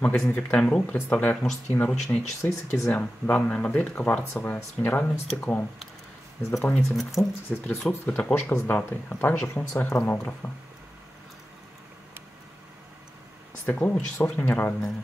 Магазин VIPTime.ru представляет мужские наручные часы Citizen. Данная модель кварцевая с минеральным стеклом. Из дополнительных функций здесь присутствует окошко с датой, а также функция хронографа. Стекло у часов минеральное.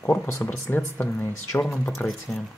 Корпус и браслет стальные с черным покрытием.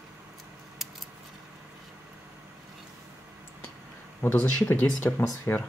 Водозащита 10 атмосфер.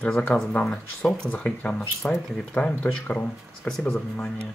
Для заказа данных часов заходите на наш сайт viptime.ru. Спасибо за внимание.